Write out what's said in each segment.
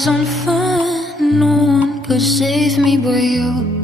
was on fire, no one could save me but you.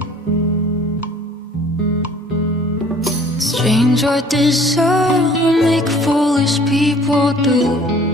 Strange what desire will make foolish people do.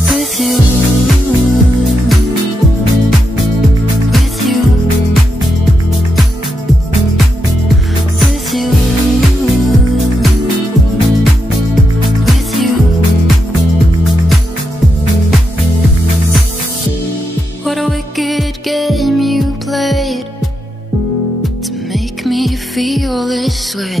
Feel this way.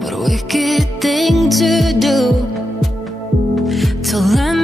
What a wicked thing to do to let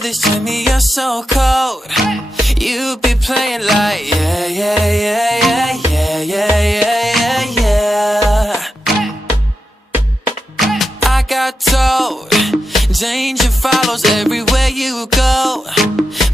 this to me. You're so cold. You be playing like yeah, yeah, yeah, yeah, yeah, yeah, yeah, yeah, yeah. I got told danger follows everywhere you go,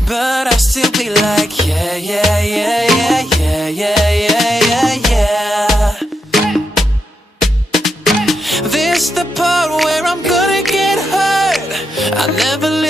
but I still be like yeah, yeah, yeah, yeah, yeah, yeah, yeah, yeah, yeah. This the part where I'm gonna get hurt. I never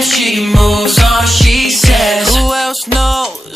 time she moves on, she says Who else knows?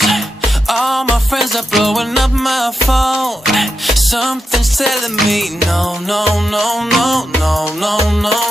All my friends are blowing up my phone Something's telling me no, no, no, no, no, no, no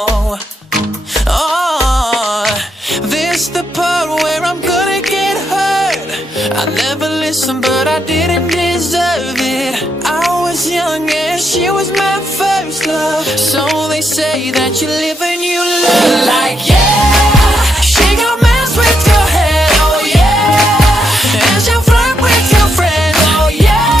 they say that you live and you learn. Like yeah, she gon' mess with your head. Oh yeah, and she'll flirt with your friends. Oh yeah,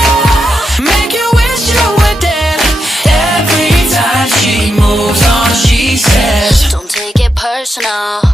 make you wish you were dead. Every time she moves on, she says. Don't take it personal.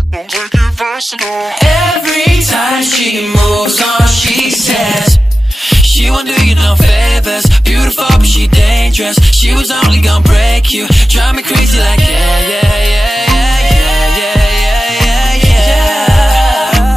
Every time she moves on, she won't do you no favors. Beautiful, but she dangerous. She was only gonna break you, drive me crazy like yeah, yeah, yeah, yeah, yeah, yeah, yeah, yeah.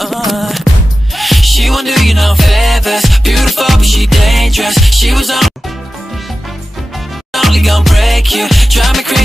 Uh. She won't do you no favors. Beautiful, but she dangerous. She was only gonna break you, drive me crazy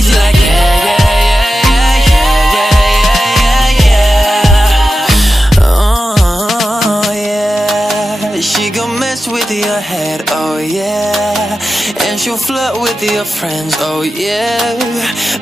flirt with your friends, oh yeah.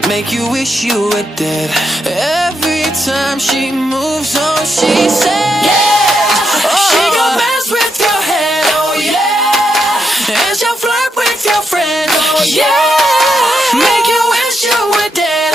Make you wish you were dead. Every time she moves on, she says, Yeah. Oh. She gon' mess with your head, oh yeah. And she'll flirt with your friends, oh yeah. Make you wish you were dead.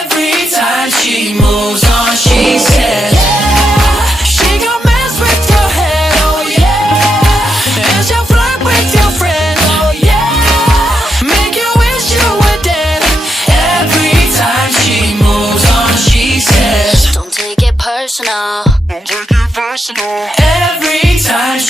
Every time she moves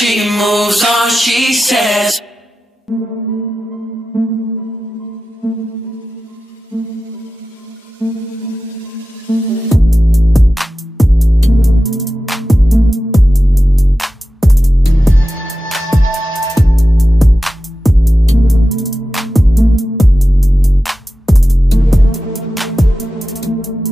she moves on, she says.